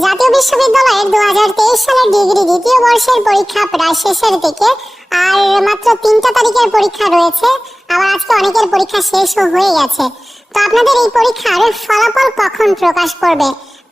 জাতীয় বিশ্ববিদ্যালয়ের দু হাজার তেইশ সালের ডিগ্রি দ্বিতীয় বর্ষের পরীক্ষা প্রায় শেষের দিকে, আর মাত্র তিনটা তারিখের পরীক্ষা রয়েছে। আবার আজকে অনেকের পরীক্ষা শেষও হয়ে গেছে। তো আপনাদের এই পরীক্ষার ফলাফল কখন প্রকাশ করবে?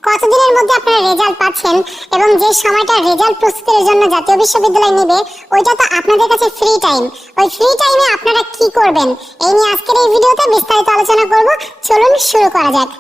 কতদিনের মধ্যে আপনারা রেজাল্ট পাচ্ছেন? এবং যে সময়টা রেজাল্ট প্রস্তুতির জন্য জাতীয় বিশ্ববিদ্যালয় নেবে, ওইটা তো আপনাদের কাছে ফ্রি টাইম ওই ফ্রি টাইমে আপনারা কি করবেন? এই নিয়ে আজকের এই ভিডিওতে বিস্তারিত আলোচনা করব। চলুন শুরু করা যাক।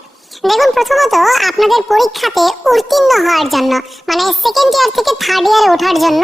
দেখুন, প্রথমত আপনাদের পরীক্ষাতে উত্তীর্ণ হওয়ার জন্য মানে সেকেন্ড ইয়ার থেকে থার্ড ইয়ারে ওঠার জন্য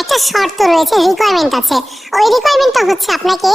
একটা শর্ত রয়েছে রিকোয়ারমেন্ট আছে। ওই রিকোয়ারমেন্টটা হচ্ছে আপনাকে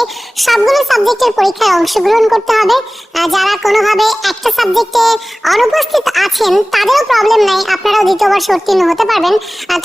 সবগুলো সাবজেক্টের পরীক্ষায় অংশগ্রহণ করতে হবে। যারা কোনোভাবে একটা সাবজেক্টে অনুপস্থিত আছেন, তাদেরও প্রবলেম নাই, আপনারাও দ্বিতীয় বর্ষে উত্তীর্ণ হতে পারবেন।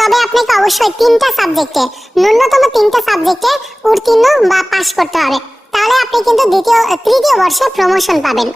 তবে আপনাকে অবশ্যই তিনটা সাবজেক্টে ন্যূনতম তিনটা সাবজেক্টে উত্তীর্ণ বা পাশ করতে হবে। তাহলে আপনি কিন্তু দ্বিতীয়, তৃতীয় বর্ষে প্রমোশন পাবেন।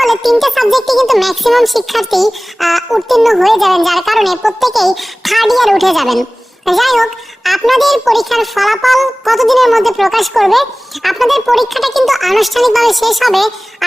তাহলে তিনটা সাবজেক্টে কিন্তু ম্যাক্সিমাম শিক্ষার্থী উত্তীর্ণ হয়ে যাবেন, যার কারণে প্রত্যেকেই থার্ড ইয়ার উঠে যাবেন। যাই হোক আপনাদের পরীক্ষার ফলাফল কতদিনের মধ্যে প্রকাশ করবে? আপনাদের পরীক্ষাটা কিন্তু আনুষ্ঠানিকভাবে শেষ হবে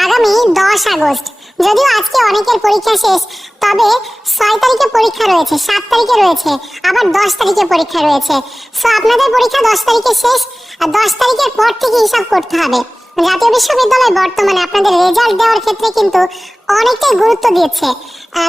আগামী দশ আগস্ট। যদিও আজকে অনেকের পরীক্ষা শেষ, তবে ছয় তারিখে পরীক্ষা রয়েছে, সাত তারিখে রয়েছে, আবার দশ তারিখে পরীক্ষা রয়েছে। সো আপনাদের পরীক্ষা দশ তারিখে শেষ, আর দশ তারিখের পর থেকে হিসাব করতে হবে। জাতীয় বিশ্ববিদ্যালয় বর্তমানে আপনাদের রেজাল্ট দেওয়ার ক্ষেত্রে কিন্তু অনেকটাই গুরুত্ব দিচ্ছে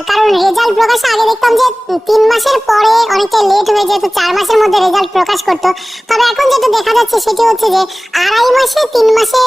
কারণ রেজাল্ট প্রকাশে আগে দেখতাম যে তিন মাসের পরে অনেকটা লেট হয়ে যেত, চার মাসের মধ্যে রেজাল্ট প্রকাশ করতো। তবে এখন যেটা দেখা যাচ্ছে সেটি হচ্ছে যে আড়াই মাসে তিন মাসে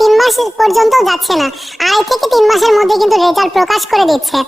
তিন মাস পর্যন্ত যাচ্ছে না। আড়াই থেকে তিন মাসের মধ্যে কিন্তু রেজাল্ট প্রকাশ করে দিচ্ছে।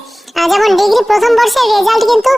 যেমন ডিগ্রি প্রথম বর্ষের রেজাল্ট কিন্তু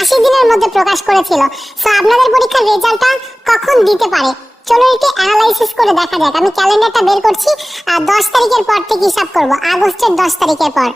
আশি দিনের মধ্যে প্রকাশ করেছিল। সো আপনাদের পরীক্ষার রেজাল্টটা কখন দিতে পারে? চলো একটু অ্যানালাইসিস করে দেখা যাক। আমি ক্যালেন্ডারটা বের করছি আর দশ তারিখের পর থেকে হিসাব করব, আগস্টের দশ তারিখের পর।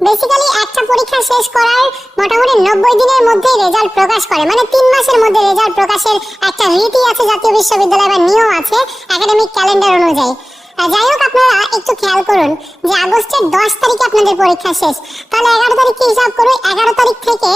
বেসিক্যালি একটা পরীক্ষা শেষ করার মোটামুটি নব্বই দিনের মধ্যে রেজাল্ট প্রকাশ করে। মানে তিন মাসের মধ্যে রেজাল্ট প্রকাশের একটা রীতি আছে, জাতীয় বিশ্ববিদ্যালয় বা নিয়ম আছে একাডেমিক ক্যালেন্ডার অনুযায়ী। যাই হোক, আপনারা একটু খেয়াল করুন যে আগস্টের দশ তারিখে আপনাদের পরীক্ষা শেষ। তাহলে এগারো তারিখে হিসাব করুন, এগারো তারিখ থেকে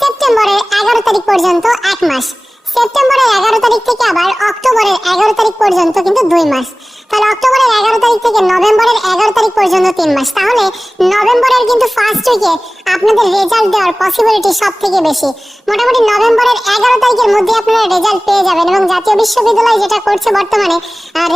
সেপ্টেম্বরের এগারো তারিখ পর্যন্ত এক মাস। সেপ্টেম্বরের এগারো তারিখ থেকে আবার অক্টোবরের এগারো তারিখ পর্যন্ত কিন্তু দুই মাস। তাহলে অক্টোবরের এগারো তারিখ থেকে নভেম্বরের এগারো তারিখ পর্যন্ত তিন মাস। তাহলে নভেম্বরের কিন্তু ফার্স্ট উইকে আপনাদের রেজাল্ট দেওয়ার পসিবিলিটি সব থেকে বেশি। মোটামুটি নভেম্বরের এগারো তারিখের মধ্যে আপনারা রেজাল্ট পেয়ে যাবেন এবং জাতীয় বিশ্ববিদ্যালয় যেটা করছে বর্তমানে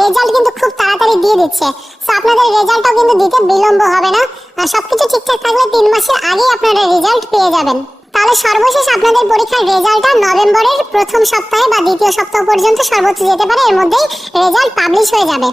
রেজাল্ট কিন্তু খুব তাড়াতাড়ি দিয়ে দিচ্ছে। তো আপনাদের রেজাল্টটাও কিন্তু দিতে বিলম্ব হবে না। আর সবকিছু ঠিকঠাক থাকলে তিন মাসের আগেই আপনারা রেজাল্ট পেয়ে যাবেন। তাহলে সর্বশেষ আপনাদের পরীক্ষার রেজাল্টটা নভেম্বরের প্রথম সপ্তাহে বা দ্বিতীয় সপ্তাহ পর্যন্ত সর্বোচ্চ যেতে পারে, এর মধ্যেই রেজাল্ট পাবলিশ হয়ে যাবে।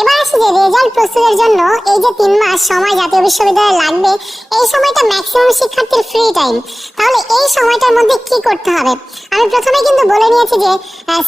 এবার আসি যে রেজাল্ট প্রস্তুতের জন্য এই যে তিন মাস সময় জাতীয় বিশ্ববিদ্যালয়ে লাগবে, এই সময়টা ম্যাক্সিমাম শিক্ষার্থীর ফ্রি টাইম তাহলে এই সময়টার মধ্যে কি করতে হবে? আমি প্রথমে কিন্তু বলে নিয়েছি যে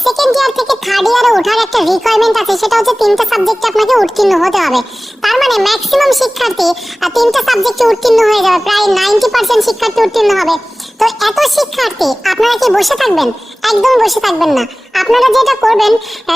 সেকেন্ড ইয়ার থেকে থার্ড ইয়ারে ওঠার একটা রিকোয়ারমেন্ট আছে, সেটা হচ্ছে তিনটা সাবজেক্টে আপনাকে উত্তীর্ণ হতে হবে। তার মানে ম্যাক্সিমাম শিক্ষার্থী তিনটা সাবজেক্টে উত্তীর্ণ হয়ে যাবে, প্রায় নাইনটি পার্সেন্ট শিক্ষার্থী উত্তীর্ণ হবে। তো এত শিক্ষার্থী, আপনারা কি বসে থাকবেন? একদম বসে থাকবেন না। আপনারা যেটা করবেন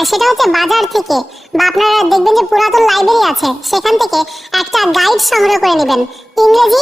সেটা হচ্ছে বাজার থেকে বা আপনারা দেখবেন যে পুরাতন লাইব্রেরি আছে, সেখান থেকে একটা গাইড সংগ্রহ করে নেবেন। ইংরেজি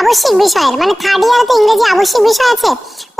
আবশ্যিক বিষয়ের মানে থার্ড ইয়ারে তো ইংরেজি আবশ্যিক বিষয় আছে,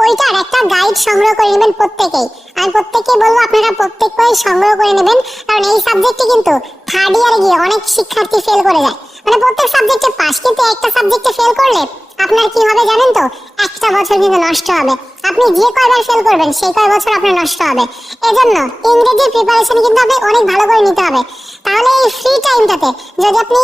ওইটার একটা গাইড সংগ্রহ করে নেবেন প্রত্যেকেই। আমি প্রত্যেককে বলব, আপনারা প্রত্যেক বই সংগ্রহ করে নেবেন, কারণ এই সাবজেক্টে কিন্তু থার্ড ইয়ারে গিয়ে অনেক শিক্ষার্থী ফেল করে যায়। মানে প্রত্যেক সাবজেক্টে পাস কিন্তু একটা সাবজেক্টে ফেল করলে আপনার কি হবে জানেন তো? একটা বছর কিন্তু নষ্ট হবে। আপনি যে কয়বার ফেল করবেন, সেই কয় বছর আপনার নষ্ট হবে। এজন্য ইংরেজির প্রিপারেশন কিন্তু আপনি অনেক ভালো করে নিতে হবে। তাহলে এই ফ্রি টাইমটাতে যদি আপনি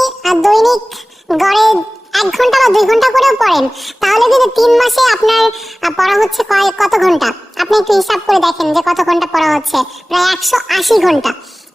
দৈনিক গড়ে এক ঘণ্টা বা দুই ঘণ্টা করেও পড়েন, তাহলে কিন্তু তিন মাসে আপনার পড়া হচ্ছে কয়, কত ঘণ্টা? আপনি একটু হিসাব করে দেখেন যে কত ঘণ্টা পড়া হচ্ছে। প্রায় একশো আশি ঘণ্টা।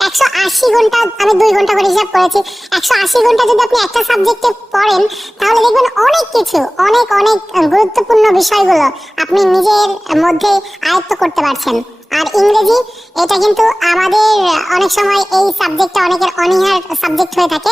একশো আশি ঘণ্টা আমি দুই ঘণ্টা করে হিসাব করেছি। একশো আশি ঘণ্টা যদি আপনি একটা সাবজেক্টে পড়েন, তাহলে দেখবেন অনেক কিছু, অনেক অনেক গুরুত্বপূর্ণ বিষয়গুলো আপনি নিজের মধ্যে আয়ত্ত করতে পারছেন। আর ইংরেজি, এটা কিন্তু আমাদের অনেক সময় এই সাবজেক্টটা অনেকের অনীহার সাবজেক্ট হয়ে থাকে।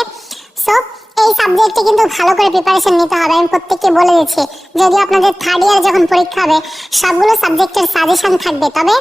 সো এই সাবজেক্টে কিন্তু ভালো করে প্রিপারেশন নিতে হবে। আমি প্রত্যেককে বলে দিচ্ছি যদি আপনাদের থার্ড ইয়ার যখন পরীক্ষা হবে, সবগুলো সাবজেক্টের সাজেশন থাকবে। তবে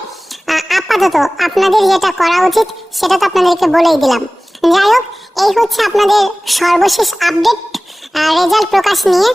আপাতত আপনাদের যেটা করা উচিত, সেটা তো আপনাদেরকে বলেই দিলাম। যাই হোক, এই হচ্ছে আপনাদের সর্বশেষ আপডেট রেজাল্ট প্রকাশ নিয়ে।